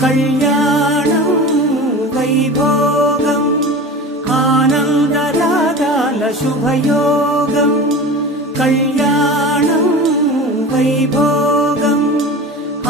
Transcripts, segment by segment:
कल्याणं वैभोगम् आनन्दरागालशुभयोगम् कळ्याणं वैभोगम्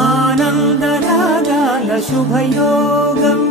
आनन्दरागालशुभयोगम्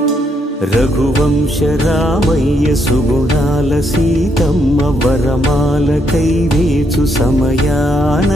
रघुवंश आनादरागालशुभयोगं रघुवंशरामय्य सुगुणालसीतं अवरमालकैरीचु समयान।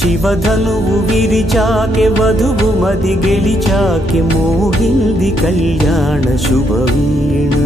శివధనువు విరిచాకె వధువు మది గెలిచాకె మోగింది కళ్యాణ శుభవీణ.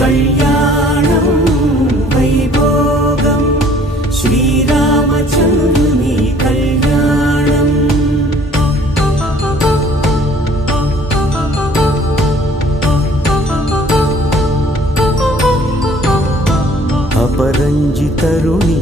కళ్యాణ రంజితరుణి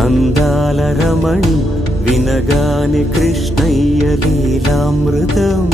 అందాల రమణి వినగానే కృష్ణయ్య లీలామృతం.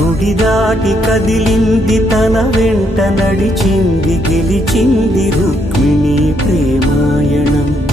గుడి దాటి కదిలింది తన వెంట నడిచింది గెలిచింది రుక్మిణి ప్రేమాయణం.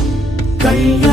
కళ్యాణ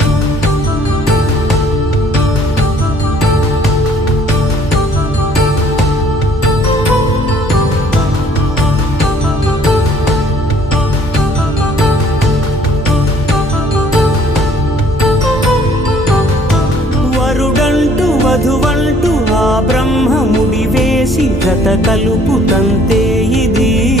గత కలుపు తంతే ఇది.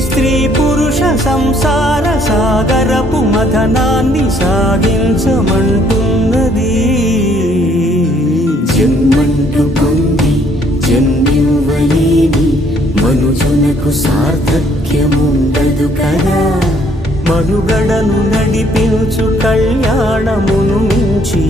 స్త్రీ పురుష సంసార సాగరపు మథనాన్ని సాగించమంటున్నది. జన్మంటూ పొంది జన్మివ్వలేని మనుజునకు సార్థక్యముండదు కదా. మనుగడను నడిపించు కళ్యాణమును మించి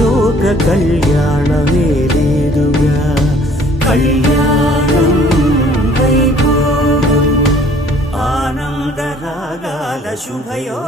లోక కళ్యాణమే లేదుగా. കല്യാണം കൈകോകും ആനന്ദരാഗാല ശുഭയോ